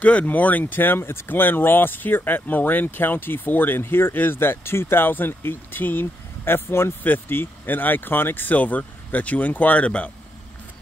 Good morning, Tim. It's Glenn Ross here at Marin County Ford, and here is that 2018 F-150 in Iconic Silver that you inquired about.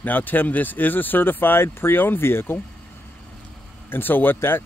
Now, Tim, this is a certified pre-owned vehicle, and so what that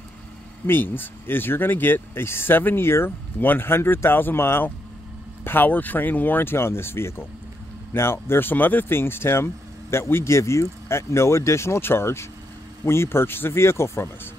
means is you're going to get a seven-year, 100,000 mile powertrain warranty on this vehicle. Now, there's some other things, Tim, that we give you at no additional charge when you purchase a vehicle from us.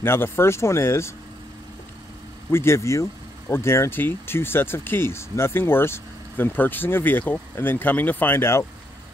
Now, the first one is we give you or guarantee two sets of keys. Nothing worse than purchasing a vehicle and then coming to find out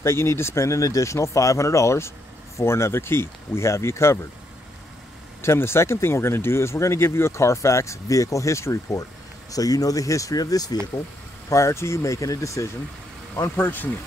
that you need to spend an additional $500 for another key. We have you covered. Tim, the second thing we're going to do is we're going to give you a Carfax vehicle history report. So you know the history of this vehicle prior to you making a decision on purchasing it.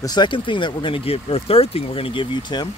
The second thing that we're going to give, or third thing we're going to give you, Tim,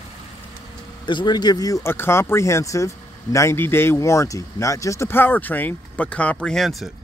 is we're going to give you a comprehensive 90 day warranty. Not just a powertrain, but comprehensive.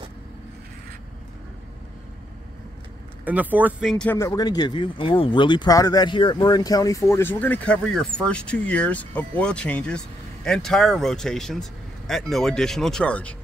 And the fourth thing, Tim, that we're going to give you, and we're really proud of that here at Marin County Ford, is we're going to cover your first two years of oil changes and tire rotations at no additional charge.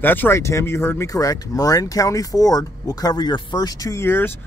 That's right, Tim, you heard me correct. Marin County Ford will cover your first two years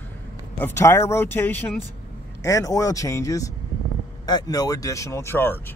of tire rotations and oil changes at no additional charge.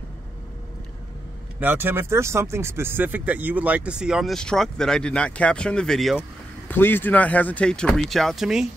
Now, Tim, if there's something specific that you would like to see on this truck that I did not capture in the video, please do not hesitate to reach out to me.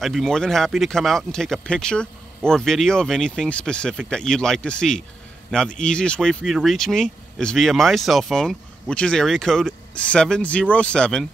I'd be more than happy to come out and take a picture or a video of anything specific that you'd like to see. Now, the easiest way for you to reach me is via my cell phone, which is area code 707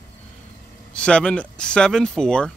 774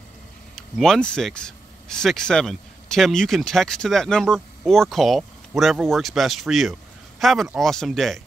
1667. Tim, you can text to that number or call, whatever works best for you. Have an awesome day.